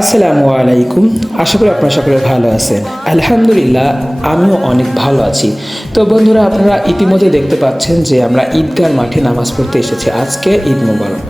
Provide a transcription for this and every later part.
আসসালামু আলাইকুম। আশা করি আপনারা সকলে ভালো আছেন। আলহামদুলিল্লাহ, আমিও অনেক ভালো আছি। তো বন্ধুরা, আপনারা ইতিমধ্যে দেখতে পাচ্ছেন যে আমরা ঈদগার মাঠে নামাজ পড়তে এসেছি। আজকে ঈদ মোবারক।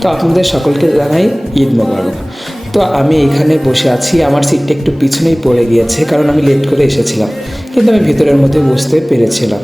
তো আপনাদের সকলকে জানাই ঈদ মোবারক। তো আমি এখানে বসে আছি। আমার সিটটা একটু পিছনেই পড়ে গিয়েছে, কারণ আমি লেট করে এসেছিলাম। কিন্তু আমি ভিতরের মধ্যে বসতে পেরেছিলাম।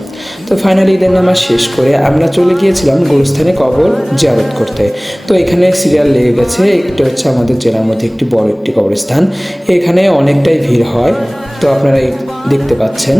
তো ফাইনালি ঈদের নামাজ শেষ করে আমরা চলে গিয়েছিলাম গুরুস্থানে কবর জিয়ারত করতে। তো এখানে সিরিয়াল লেগে গেছে। একটি হচ্ছে আমাদের জেলার মধ্যে একটি বড় একটি কবরস্থান। এখানে অনেকটাই ভিড় হয়। তো আপনারা দেখতে পাচ্ছেন।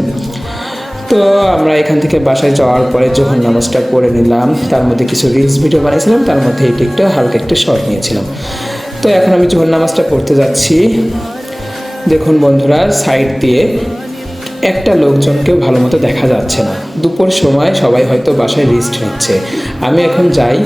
তো আমরা এখান থেকে বাসায় যাওয়ার পরে যখন নামাজটা পড়ে নিলাম, তার মধ্যে কিছু রিলস ভিডিও বানিয়েছিলাম। তার মধ্যে এটি একটা হালকা একটা শর্ট নিয়েছিলাম। তো এখন আমি যখন নামাজটা পড়তে যাচ্ছি, দেখুন বন্ধুরা সাইড দিয়ে একটা লোকজনকেও ভালো মতো দেখা যাচ্ছে না। দুপুর সময় সবাই হয়তো বাসায় রেস্ট নিচ্ছে। আমি এখন যাই,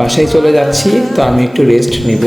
বাসায় চলে যাচ্ছি, তো আমি একটু রেস্ট নিব।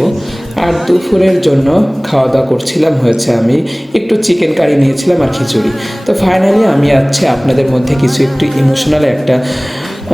আর দুপুরের জন্য খাওয়া দাওয়া করছিলাম হয়েছে আমি, একটু চিকেন কারি নিয়েছিলাম আর খিচুড়ি। তো ফাইনালি আমি আছি আপনাদের মধ্যে কিছু একটু ইমোশনাল একটা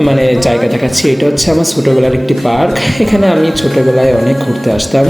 মানে জায়গা দেখাচ্ছি, এটা হচ্ছে আমার ছোটোবেলার একটি পার্ক। এখানে আমি ছোটোবেলায় অনেক ঘুরতে আসতাম,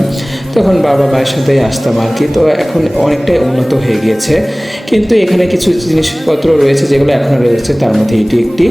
তখন বাবা মায়ের সাথেই আসতাম আর কি। তো এখন অনেকটাই উন্নত হয়ে গিয়েছে। কিন্তু এখানে কিছু জিনিসপত্র রয়েছে যেগুলো এখনও রয়েছে, তার মধ্যে এটি একটি।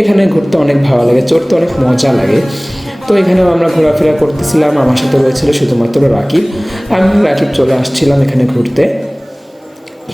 এখানে ঘুরতে অনেক ভালো লাগে, চড়তে অনেক মজা লাগে। তো এখানেও আমরা ঘোরাফেরা করতেছিলাম, আমার সাথে রয়েছিল শুধুমাত্র রাকিব। আমি রাকিব চলে আসছিলাম এখানে ঘুরতে।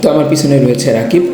তো আমার পিছনে রয়েছে রাকিব।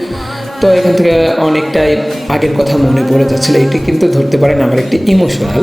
তো এখান থেকে অনেকটাই আগের কথা মনে পড়ে যাচ্ছিল। এটি কিন্তু ধরতে পারেন আমার একটি ইমোশনাল।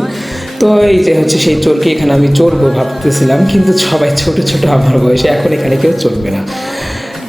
তো এই যে হচ্ছে সেই চোরকে এখানে আমি চড়বো ভাবতেছিলাম, কিন্তু সবাই ছোট ছোট আমার বয়সে, এখন এখানে কেউ চলবে না।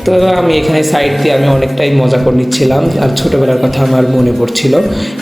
তো আমি এখানে সাইড দিয়ে আমি অনেকটাই মজা করে নিচ্ছিলাম, আর ছোটোবেলার কথা আমার মনে পড়ছিল।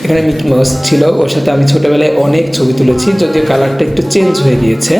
এখানে মিকি মাউস ছিল, ওর সাথে আমি ছোটোবেলায় অনেক ছবি তুলেছি, যদিও কালারটা একটু চেঞ্জ হয়ে গিয়েছে।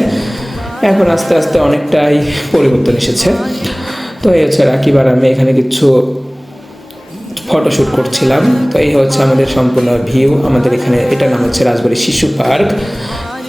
এখন আস্তে আস্তে অনেকটাই পরিবর্তন এসেছে। তো হচ্ছে রাকিব আমি এখানে কিছু ফটোশ্যুট করছিলাম। তো এই হচ্ছে আমাদের সম্পূর্ণ ভিউ আমাদের এখানে এটার নাম হচ্ছে রাজবাড়ি শিশু পার্ক।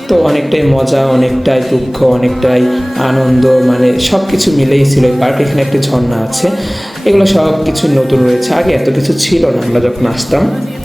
তো অনেকটাই মজা, অনেকটাই দুঃখ, অনেকটাই আনন্দ মানে সব কিছু মিলেই ছিল এই পার্ক। এখানে একটা ঝর্ণা আছে। এগুলো সব কিছু নতুন রয়েছে। আগে এত কিছু ছিল না। আমরা যখন আসতাম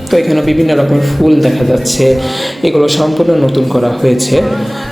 তো এখানে বিভিন্ন রকম ফুল দেখা যাচ্ছে। এগুলো সম্পূর্ণ নতুন করা হয়েছে।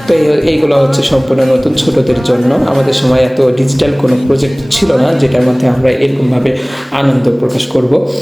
তো এই- এইগুলো হচ্ছে সম্পূর্ণ নতুন ছোটদের জন্য। আমাদের সময় এত ডিজিটাল কোনো প্রজেক্ট ছিল না, যেটার মধ্যে আমরা এরকমভাবে আনন্দ প্রকাশ করব।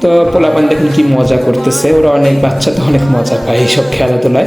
তো পোলাপান দেখুন কি মজা করতেছে। ওরা অনেক বাচ্চা, তো অনেক মজা পায় এইসব খেলাধুলায়।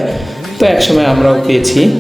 তো একসময় আমরাও পেয়েছি।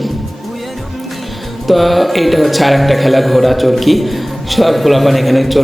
তো এইটা হচ্ছে আর একটা খেলা, ঘোড়া, চরকি। সব পোলাপান এখানে চর,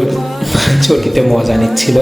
চরকিতে মজা নিচ্ছিল।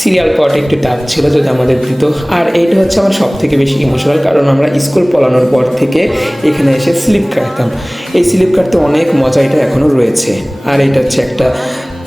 সিরিয়াল পট একটু টাফ ছিল যদি আমাদের দিত। আর এইটা হচ্ছে আমার সব থেকে বেশি ইমোশনাল কারণ আমরা স্কুল পড়ানোর পর থেকে এখানে এসে স্লিপ কাটতাম। এই স্লিপ কাটতে অনেক মজা এটা এখনও রয়েছে। আর এটা হচ্ছে একটা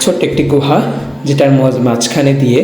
ছোট্ট একটি গুহা, যেটার মাঝখানে দিয়ে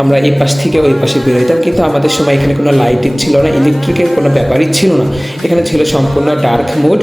আমরা এই পাশ থেকে ওই পাশে বেরোতাম কিন্তু আমাদের সময় এখানে কোনো লাইটিং ছিল না ইলেকট্রিকের কোনো ব্যাপারই ছিল না। এখানে ছিল সম্পূর্ণ ডার্ক মুড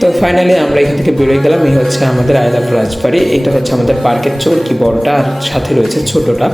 তো ফাইনালি আমরা এখান থেকে বেরোয় গেলাম, এই হচ্ছে আমাদের আয়লাভ রাজবাড়ি। এটা হচ্ছে আমাদের পার্কের চোরকি বড়টা, আর সাথে রয়েছে ছোটোটা।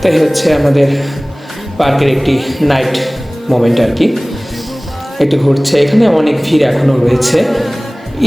তো এই হচ্ছে আমাদের পার্কের একটি নাইট মোমেন্ট আর কি। একটু ঘুরছে, এখানে অনেক ভিড় এখনও রয়েছে।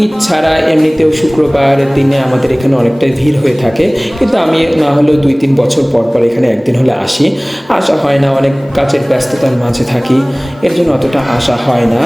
ঈদ ছাড়া এমনিতেও শুক্রবারের দিনে আমাদের এখানে অনেকটাই ভিড় হয়ে থাকে। কিন্তু আমি না হলেও দুই তিন বছর পর পর এখানে একদিন হলে আসি। আসা হয় না, অনেক কাজের ব্যস্ততার মাঝে থাকি। এর জন্য অতটা আসা হয় না।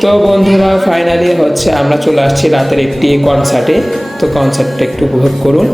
তো বন্ধুরা ফাইনালি হচ্ছে আমরা চলে আসছি রাতের একটি কনসার্টে তো কনসার্টটা একটু উপভোগ করুন।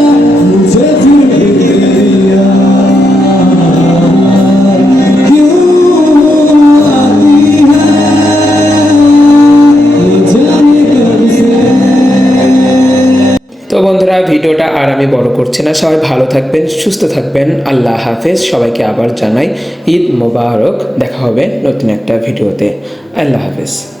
আমি বড় করছি না, সবাই ভালো থাকবেন, সুস্থ থাকবেন। আল্লাহ হাফেজ, সবাইকে আবার জানাই ঈদ মোবারক। দেখা হবে নতুন একটা ভিডিওতে। আল্লাহ হাফেজ।